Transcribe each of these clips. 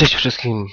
Cześć wszystkim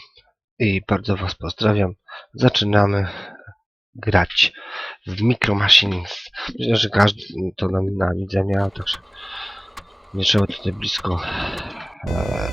i bardzo Was pozdrawiam. Zaczynamy grać w Micro Machines. Myślę, że każdy to na, na widzę miał, także nie trzeba tutaj blisko e,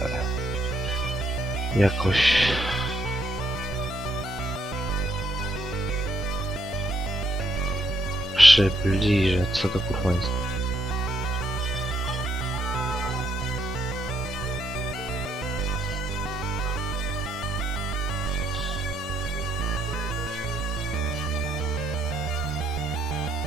jakoś przybliżać, co to kurwa jest.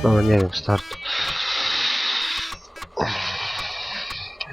No nie wiem, start.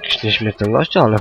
Jakieś nieśmiertelności, ale...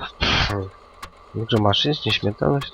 Może maszyn nieśmiertelność?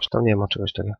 Czy tam nie ma czegoś takiego?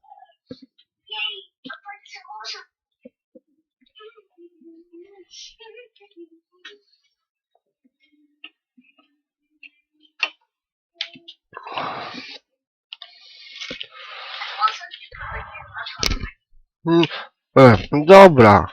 Mm, dobra.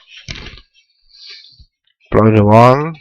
Player one.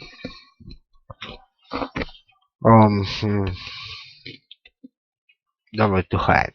Um, hmm. Dawaj tu head.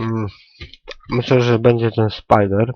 Mm. Myślę, że będzie ten Spider.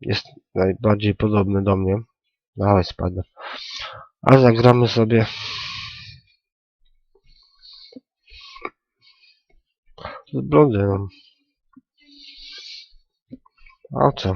Jest najbardziej podobny do mnie. Dawaj Spider. A zagramy sobie z blondyną. A co?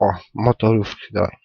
O, motorówki, dawaj.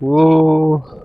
Uuu.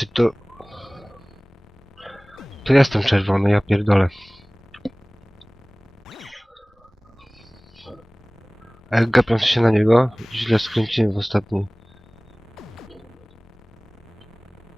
Czy to... To jestem czerwony, ja pierdolę. A jak gapią się na niego, źle skręciłem w ostatniej.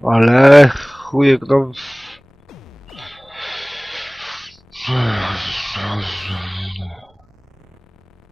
Ale chujek no...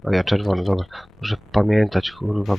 A ja czerwony, dobra. Muszę pamiętać, kurwa.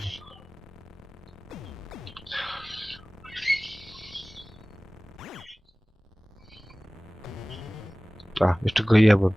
A, jeszcze go jebłem.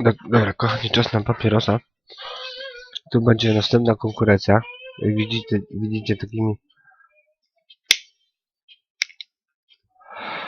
Do, dobra, kochani, czas na papierosa. Tu będzie następna konkurencja. Widzicie, widzicie takimi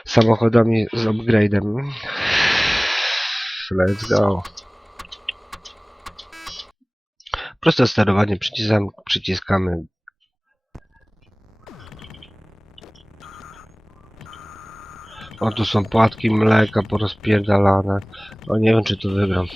samochodami z upgrade'em. Let's go. Proste sterowanie przycisam, przyciskamy. O, tu są płatki mleka porozpierdalane. O, nie wiem, czy tu wygram.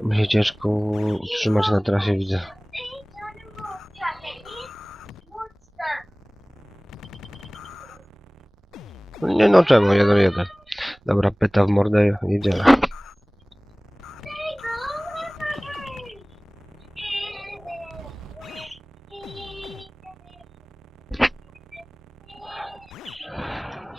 Mi się ciężko utrzymać na trasie, widzę. No nie no, czemu? Jeden, jeden. Dobra, pyta w mordę, jedziemy.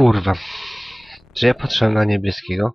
Kurwa. Czy ja patrzę na niebieskiego?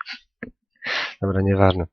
Dobra, nieważne.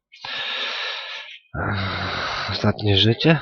Ostatnie życie?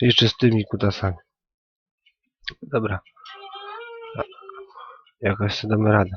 Jeszcze z tymi kutasami. Dobra. Jakoś sobie damy radę.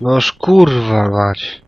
Noż kurwa mać.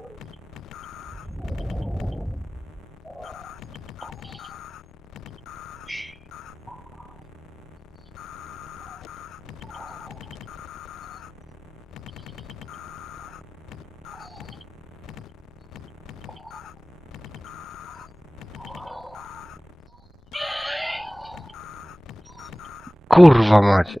Kurwa macie.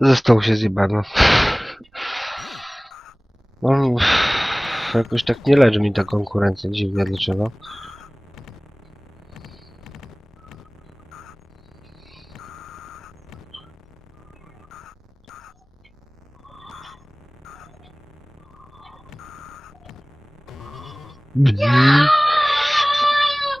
Ze stołu się zjebano. No, jakoś tak nie leży mi ta konkurencja, dziwnie dlaczego.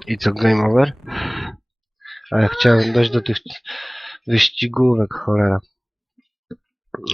I co, game over? A ja chciałem dojść do tych wyścigówek, cholera.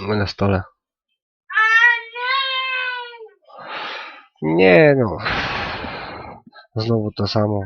Na stole. Nie no. Znowu to samo.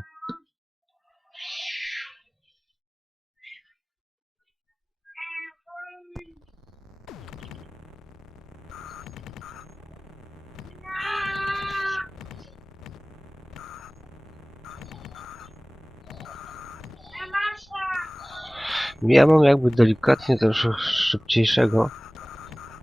Ja mam jakby delikatnie troszkę szybciejszego,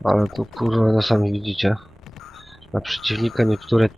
ale tu kurwa, no sami widzicie. Na przeciwnika niektóre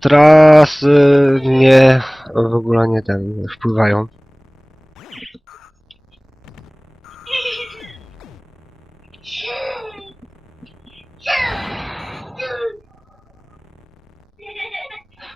trasy nie, w ogóle nie ten, wpływają.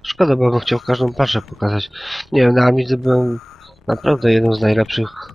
Szkoda, bo bym chciał każdą paszę pokazać. Nie wiem, na Amidze byłem naprawdę jedną z najlepszych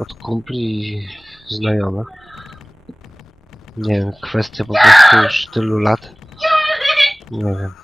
od kumpli i znajomych. Nie wiem, kwestia po prostu już tylu lat. Nie wiem.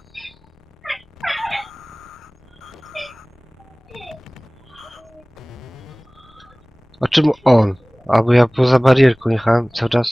A czym on? Albo ja poza barierką jechałem cały czas.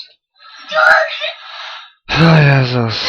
O Jezus.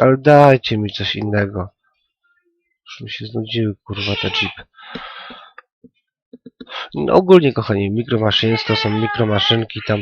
Ale dajcie mi coś innego. Już mi się znudziły, kurwa, te jeepy. No, ogólnie, kochani, mikromaszynki to są mikromaszynki, tam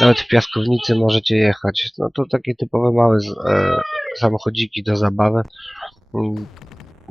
nawet w piaskownicy możecie jechać. No to takie typowe małe e, samochodziki do zabawy. Mm,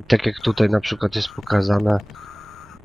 Tak jak tutaj na przykład jest pokazane,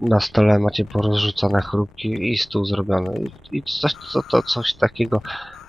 na stole macie porozrzucane chrupki i stół zrobiony. I, i coś, co, to coś takiego.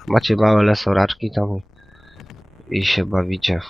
Macie małe lesoraczki tam i, się bawicie.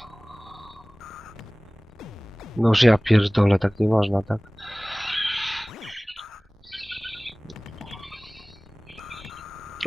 No już ja pierdolę, tak nie można, tak?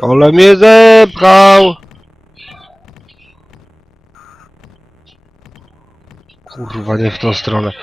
Ale mnie zepchał! Kurwa, nie w tą stronę.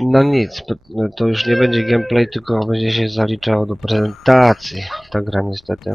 No nic, to już nie będzie gameplay, tylko będzie się zaliczało do prezentacji ta gra niestety.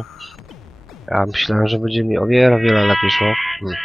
Ja myślałem, że będzie mi o wiele, wiele lepiej szło. Hmm.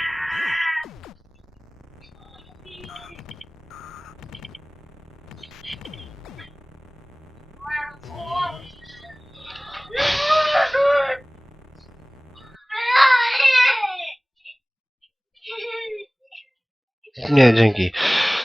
Nie, dzięki.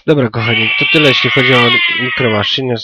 Dobra, kochani, to tyle jeśli chodzi o mikromaszyny.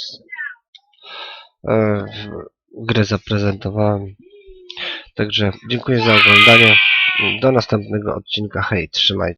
E, w- grę zaprezentowałem. Także dziękuję za oglądanie. Do następnego odcinka. Hej, trzymaj.